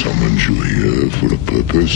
summoned you here for a purpose.